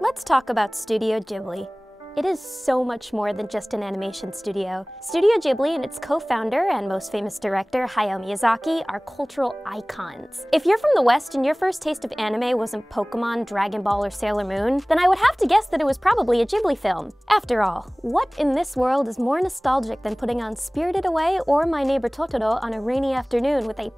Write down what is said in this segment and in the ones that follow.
Let's talk about Studio Ghibli. It is so much more than just an animation studio. Studio Ghibli and its co-founder and most famous director, Hayao Miyazaki, are cultural icons. If you're from the West and your first taste of anime wasn't Pokemon, Dragon Ball, or Sailor Moon, then I would have to guess that it was probably a Ghibli film. After all, what in this world is more nostalgic than putting on Spirited Away or My Neighbor Totoro on a rainy afternoon with a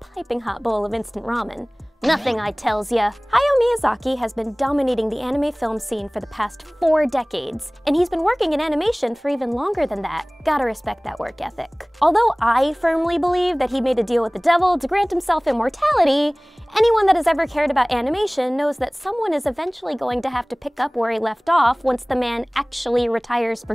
piping hot bowl of instant ramen? Nothing, I tells ya. Hayao Miyazaki has been dominating the anime film scene for the past four decades, and he's been working in animation for even longer than that. Gotta respect that work ethic. Although I firmly believe that he made a deal with the devil to grant himself immortality, anyone that has ever cared about animation knows that someone is eventually going to have to pick up where he left off once the man actually retires for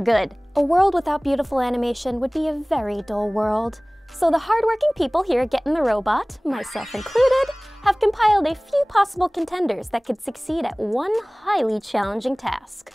good. A world without beautiful animation would be a very dull world. So the hardworking people here at Get in the Robot, myself included, have compiled a few possible contenders that could succeed at one highly challenging task,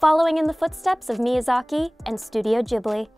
following in the footsteps of Miyazaki and Studio Ghibli.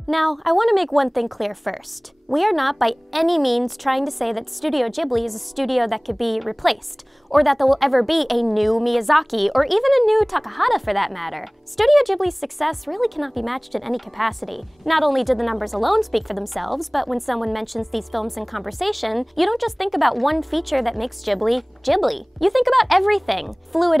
Now, I want to make one thing clear first. We are not by any means trying to say that Studio Ghibli is a studio that could be replaced, or that there will ever be a new Miyazaki, or even a new Takahata for that matter. Studio Ghibli's success really cannot be matched in any capacity. Not only do the numbers alone speak for themselves, but when someone mentions these films in conversation, you don't just think about one feature that makes Ghibli Ghibli. You think about everything. Fluid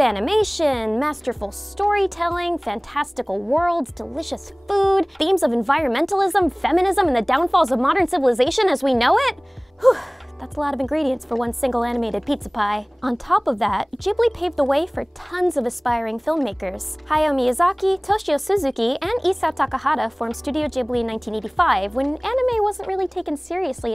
animation, masterful storytelling, fantastical worlds, delicious food, themes of environmentalism, feminism, and the downfalls of modern civilization civilization as we know it? Whew, that's a lot of ingredients for one single animated pizza pie. On top of that, Ghibli paved the way for tons of aspiring filmmakers. Hayao Miyazaki, Toshio Suzuki, and Isao Takahata formed Studio Ghibli in 1985 when anime wasn't really taken seriously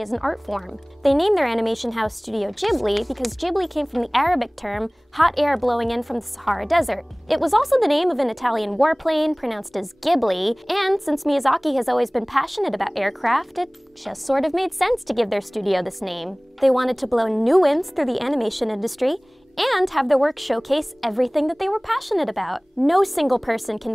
as an art form. They named their animation house Studio Ghibli because Ghibli came from the Arabic term hot air blowing in from the Sahara Desert. It was also the name of an Italian warplane pronounced as Ghibli, and since Miyazaki has always been passionate about aircraft, it just sort of made sense to give their studio this name. They wanted to blow new winds through the animation industry and have their work showcase everything that they were passionate about. No single person can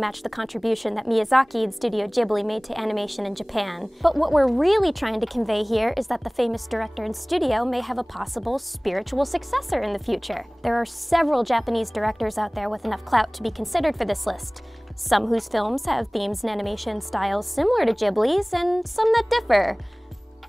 match the contribution that Miyazaki and Studio Ghibli made to animation in Japan. But what we're really trying to convey here is that the famous director and studio may have a possible spiritual successor in the future. There are several Japanese directors out there with enough clout to be considered for this list, some whose films have themes and animation styles similar to Ghibli's, and some that differ.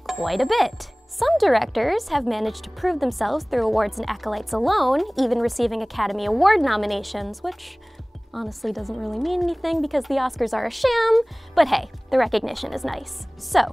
Quite a bit. Some directors have managed to prove themselves through awards and acolytes alone, even receiving Academy Award nominations, which honestly doesn't really mean anything because the Oscars are a sham, but hey, the recognition is nice. So,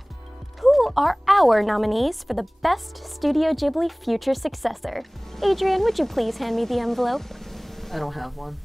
who are our nominees for the Best Studio Ghibli Future Successor? Adrian, would you please hand me the envelope? I don't have one.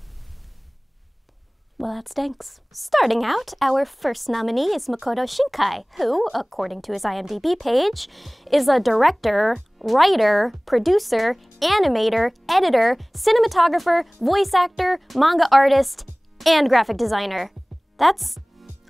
Well, that stinks. Starting out, our first nominee is Makoto Shinkai, who, according to his IMDb page, is a director, writer, producer, animator, editor, cinematographer, voice actor, manga artist, and graphic designer. That's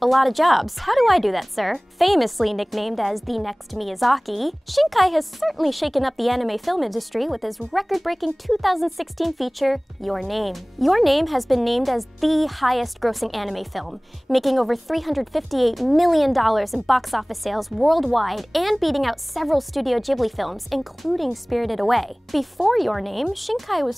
a lot of jobs. How do I do that, sir? Famously nicknamed as the next Miyazaki, Shinkai has certainly shaken up the anime film industry with his record-breaking 2016 feature, Your Name. Your Name has been named as the highest-grossing anime film, making over $358 million in box office sales worldwide and beating out several Studio Ghibli films, including Spirited Away. Before Your Name, Shinkai was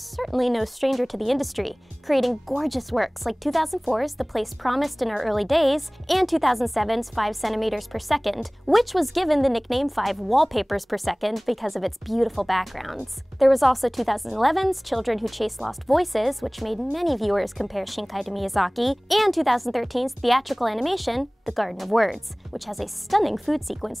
certainly no stranger to the industry, creating gorgeous works like 2004's The Place Promised in Our Early Days and 2007's 5 centimeters per second, which was given the nickname 5 wallpapers per second because of its beautiful backgrounds. There was also 2011's Children Who Chase Lost Voices, which made many viewers compare Shinkai to Miyazaki, and 2013's theatrical animation, The Garden of Words, which has a stunning food sequence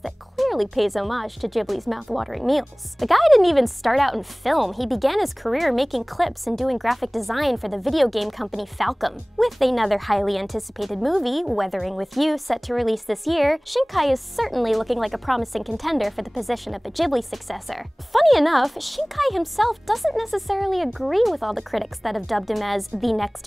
that clearly pays homage to Ghibli's mouth-watering meals. The guy didn't even start out in film, he began his career making clips and doing graphic design for the video game company Falcom. With another highly anticipated movie, Weathering with You, set to release this year, Shinkai is certainly looking like a promising contender for the position of a Ghibli successor. Funny enough, Shinkai himself doesn't necessarily agree with all the critics that have dubbed him as the next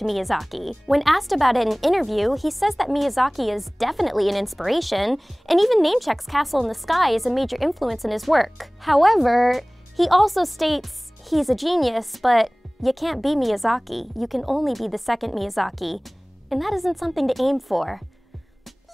Miyazaki. When asked about it in an interview, he says that Miyazaki is definitely an inspiration, and even name-checks Castle in the Sky as a major influence in his work. However, he also states he's a genius, but you can't be Miyazaki. You can only be the second Miyazaki. And that isn't something to aim for.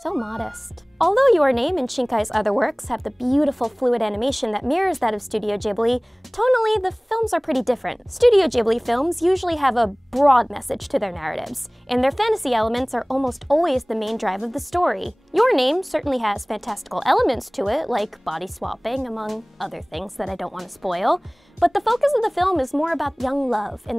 So modest. Although Your Name and Shinkai's other works have the beautiful fluid animation that mirrors that of Studio Ghibli, tonally the films are pretty different. Studio Ghibli films usually have a broad message to their narratives, and their fantasy elements are almost always the main drive of the story. Your Name certainly has fantastical elements to it, like body swapping, among other things that I don't want to spoil, but the focus of the film is more about young love and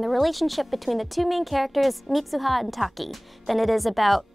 the relationship between the two main characters, Mitsuha and Taki, than it is about,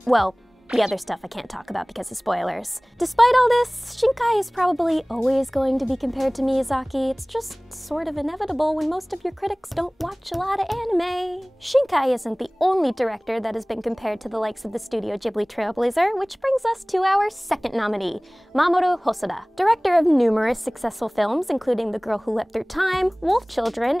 well, the other stuff I can't talk about because of spoilers. Despite all this, Shinkai is probably always going to be compared to Miyazaki. It's just sort of inevitable when most of your critics don't watch a lot of anime. Shinkai isn't the only director that has been compared to the likes of the Studio Ghibli trailblazer, which brings us to our second nominee, Mamoru Hosoda. Director of numerous successful films, including The Girl Who Leapt Through Time, Wolf Children,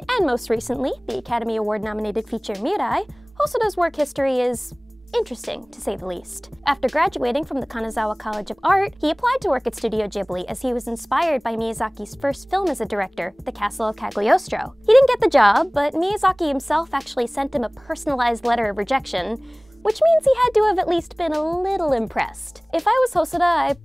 and most recently, the Academy Award nominated feature Mirai, Hosoda's work history is interesting, to say the least. After graduating from the Kanazawa College of Art, he applied to work at Studio Ghibli as he was inspired by Miyazaki's first film as a director, The Castle of Cagliostro. He didn't get the job, but Miyazaki himself actually sent him a personalized letter of rejection, which means he had to have at least been a little impressed. If I was Hosoda, I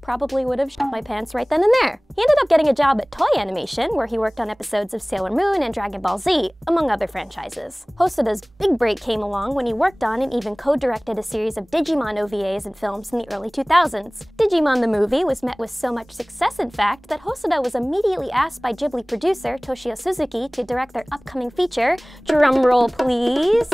probably would have shit my pants right then and there. He ended up getting a job at Toei Animation, where he worked on episodes of Sailor Moon and Dragon Ball Z, among other franchises. Hosoda's big break came along when he worked on and even co-directed a series of Digimon OVAs and films in the early 2000s. Digimon the movie was met with so much success, in fact, that Hosoda was immediately asked by Ghibli producer Toshio Suzuki to direct their upcoming feature, drumroll please,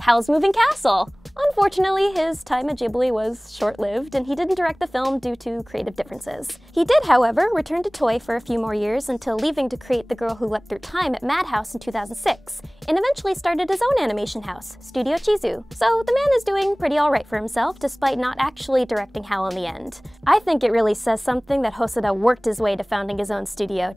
Howl's Moving Castle. Unfortunately, his time at Ghibli was short-lived, and he didn't direct the film due to creative differences. He did, however, return to Toei for a few more years until leaving to create The Girl Who Leapt Through Time at Madhouse in 2006, and eventually started his own animation house, Studio Chizu. So the man is doing pretty alright for himself, despite not actually directing Howl in the end. I think it really says something that Hosoda worked his way to founding his own studio,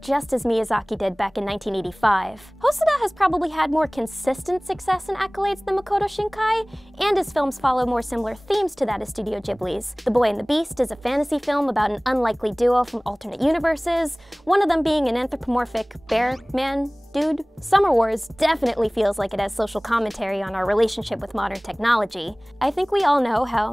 just as Miyazaki did back in 1985. Hosoda has probably had more consistent success and accolades than Makoto Shinkai, and his films follow more similar themes to that of Studio Ghibli's. The Boy and the Beast is a fantasy film about an unlikely duo from alternate universes, one of them being an anthropomorphic bear man dude. Summer Wars definitely feels like it has social commentary on our relationship with modern technology. I think we all know how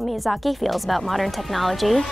Miyazaki feels about modern technology.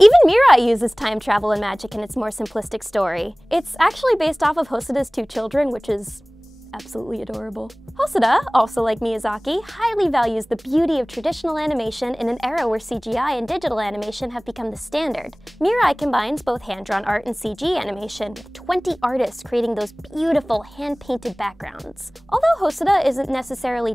Even Mirai uses time travel and magic in its more simplistic story. It's actually based off of Hosoda's two children, which is absolutely adorable. Hosoda, also like Miyazaki, highly values the beauty of traditional animation in an era where CGI and digital animation have become the standard. Mirai combines both hand-drawn art and CG animation, with 20 artists creating those beautiful hand-painted backgrounds. Although Hosoda isn't necessarily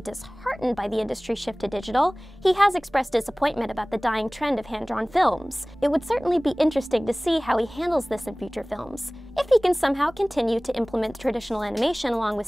disheartened by the industry shift to digital, he has expressed disappointment about the dying trend of hand-drawn films. It would certainly be interesting to see how he handles this in future films. If he can somehow continue to implement traditional animation along with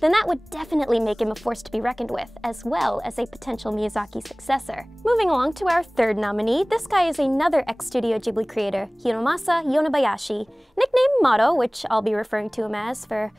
Then that would definitely make him a force to be reckoned with, as well as a potential Miyazaki successor. Moving along to our third nominee, this guy is another ex-Studio Ghibli creator, Hiromasa Yonebayashi, nicknamed Maro, which I'll be referring to him as for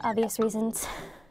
obvious reasons.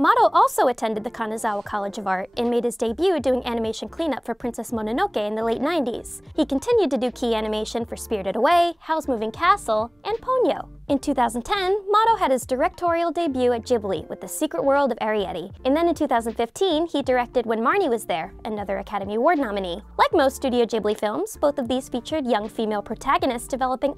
Maro also attended the Kanazawa College of Art and made his debut doing animation cleanup for Princess Mononoke in the late 90s. He continued to do key animation for Spirited Away, Howl's Moving Castle, and Ponyo. In 2010, Maro had his directorial debut at Ghibli with The Secret World of Arrietty, and then in 2015, he directed When Marnie Was There, another Academy Award nominee. Like most Studio Ghibli films, both of these featured young female protagonists developing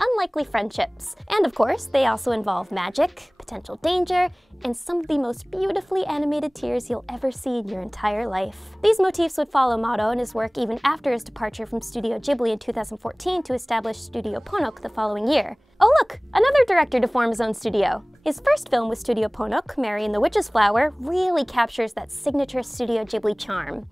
unlikely friendships. And of course, they also involve magic, potential danger, and some of the most beautifully animated tears you'll ever see in your entire life. These motifs would follow Maro in his work even after his departure from Studio Ghibli in 2014 to establish Studio Ponoc the following year. Oh look, another director to form his own studio. His first film with Studio Ponoc, Mary and the Witch's Flower, really captures that signature Studio Ghibli charm.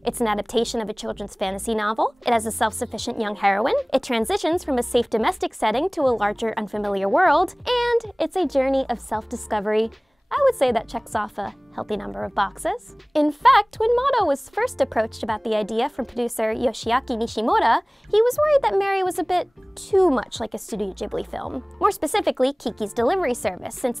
It's an adaptation of a children's fantasy novel, it has a self-sufficient young heroine, it transitions from a safe domestic setting to a larger unfamiliar world, and it's a journey of self-discovery. I would say that checks off a healthy number of boxes. In fact, when Maro was first approached about the idea from producer Yoshiaki Nishimura, he was worried that Mary was a bit too much like a Studio Ghibli film. More specifically, Kiki's Delivery Service, since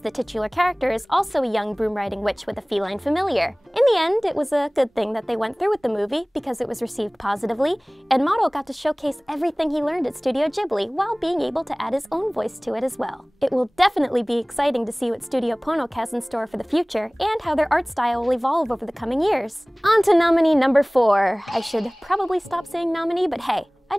the titular character is also a young broom-riding witch with a feline familiar. In the end, it was a good thing that they went through with the movie because it was received positively, and Maro got to showcase everything he learned at Studio Ghibli while being able to add his own voice to it as well. It will definitely be exciting to see what Studio Ponoc has in store for the future and how their art style will evolve over the coming years. On to nominee number four. I should probably stop saying nominee, but hey, I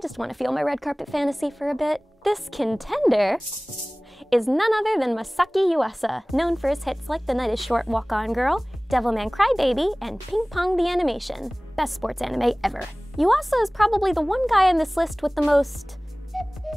just want to feel my red carpet fantasy for a bit. This contender is none other than Masaaki Yuasa, known for his hits like The Night is Short, Walk On Girl, Devilman Crybaby, and Ping Pong the Animation. Best sports anime ever. Yuasa is probably the one guy on this list with the most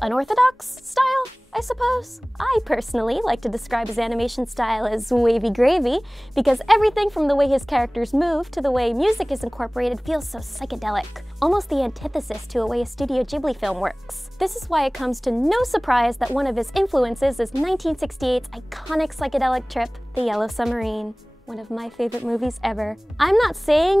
unorthodox style, I suppose. I personally like to describe his animation style as wavy gravy because everything from the way his characters move to the way music is incorporated feels so psychedelic, almost the antithesis to a way a Studio Ghibli film works. This is why it comes to no surprise that one of his influences is 1968's iconic psychedelic trip, The Yellow Submarine one of my favorite movies ever. I'm not saying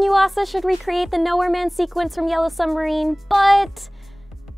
Yuasa should recreate the Nowhere Man sequence from Yellow Submarine, but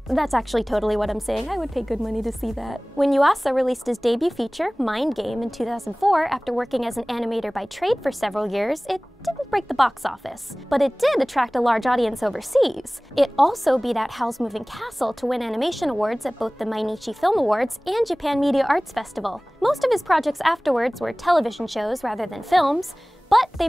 that's actually totally what I'm saying. I would pay good money to see that. When Yuasa released his debut feature, Mind Game, in 2004, after working as an animator by trade for several years, it didn't break the box office. But it did attract a large audience overseas. It also beat out Howl's Moving Castle to win animation awards at both the Mainichi Film Awards and Japan Media Arts Festival. Most of his projects afterwards were television shows rather than films, but they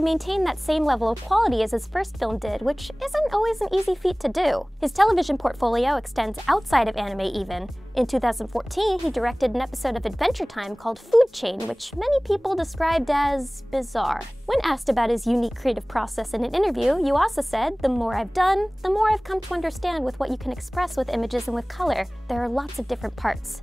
maintain that same level of quality as his first film did, which isn't always an easy feat to do. His television portfolio extends outside of anime even. In 2014, he directed an episode of Adventure Time called Food Chain, which many people described as bizarre. When asked about his unique creative process in an interview, Yuasa said, the more I've done, the more I've come to understand with what you can express with images and with color. There are lots of different parts,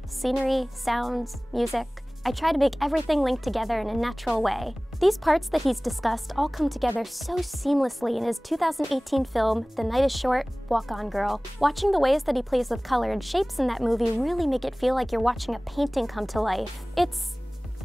scenery, sounds, music. I try to make everything link together in a natural way. These parts that he's discussed all come together so seamlessly in his 2018 film, The Night is Short, Walk On Girl. Watching the ways that he plays with color and shapes in that movie really make it feel like you're watching a painting come to life. It's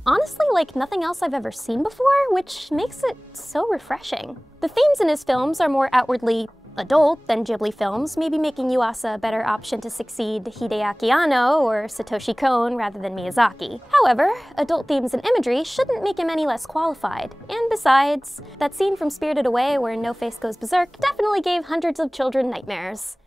honestly like nothing else I've ever seen before, which makes it so refreshing. The themes in his films are more outwardly adult than Ghibli films, maybe making Yuasa a better option to succeed Hideaki Anno or Satoshi Kon rather than Miyazaki. However, adult themes and imagery shouldn't make him any less qualified. And besides, that scene from Spirited Away where No Face goes berserk definitely gave hundreds of children nightmares.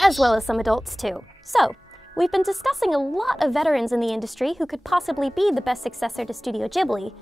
As well as some adults too. So, we've been discussing a lot of veterans in the industry who could possibly be the best successor to Studio Ghibli,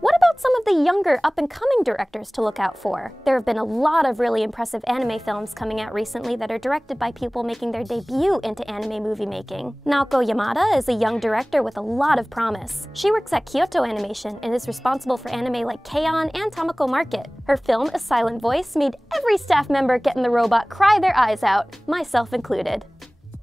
what about some of the younger up-and-coming directors to look out for? There have been a lot of really impressive anime films coming out recently that are directed by people making their debut into anime movie making. Naoko Yamada is a young director with a lot of promise. She works at Kyoto Animation and is responsible for anime like K-On! and Tamako Market. Her film, A Silent Voice, made every staff member Get in the Robot cry their eyes out, myself included.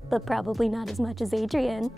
But probably not as much as Adrian.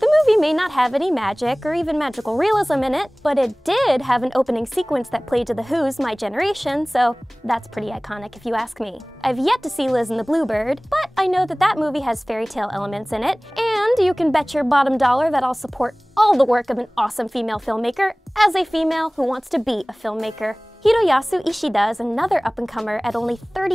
The movie may not have any magic or even magical realism in it, but it did have an opening sequence that played to The Who's My Generation, so that's pretty iconic if you ask me. I've yet to see Liz and the Bluebird, but I know that that movie has fairy tale elements in it, and you can bet your bottom dollar that I'll support all the work of an awesome female filmmaker as a female who wants to be a filmmaker. Hiroyasu Ishida is another up-and-comer at only 30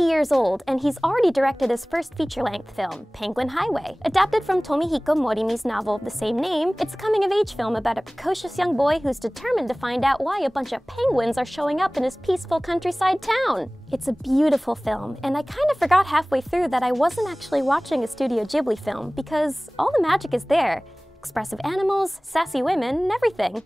years old, and he's already directed his first feature-length film, Penguin Highway. Adapted from Tomihiko Morimi's novel of the same name, it's a coming-of-age film about a precocious young boy who's determined to find out why a bunch of penguins are showing up in his peaceful countryside town. It's a beautiful film, and I kind of forgot halfway through that I wasn't actually watching a Studio Ghibli film, because all the magic is there. Expressive animals, sassy women, and everything.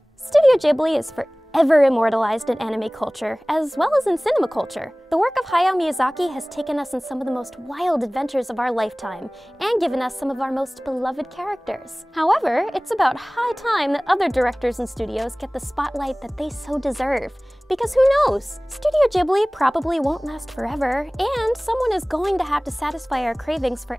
Studio Ghibli is for ever immortalized in anime culture, as well as in cinema culture. The work of Hayao Miyazaki has taken us on some of the most wild adventures of our lifetime, and given us some of our most beloved characters. However, it's about high time that other directors and studios get the spotlight that they so deserve. Because who knows? Studio Ghibli probably won't last forever, and someone is going to have to satisfy our cravings for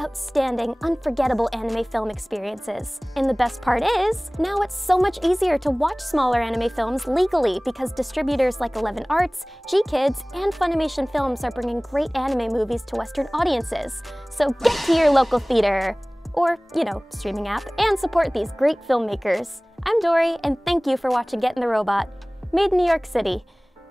outstanding, unforgettable anime film experiences. And the best part is, now it's so much easier to watch smaller anime films legally because distributors like Eleven Arts, GKIDS, and Funimation Films are bringing great anime movies to Western audiences. So get to your local theater, or, you know, streaming app, and support these great filmmakers. I'm Dorrie, and thank you for watching Get in the Robot made in New York City,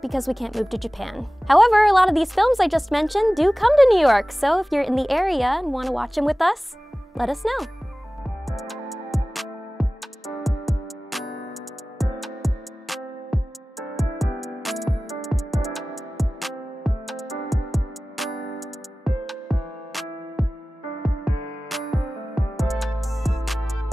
because we can't move to Japan. However, a lot of these films I just mentioned do come to New York, so if you're in the area and want to watch them with us, let us know.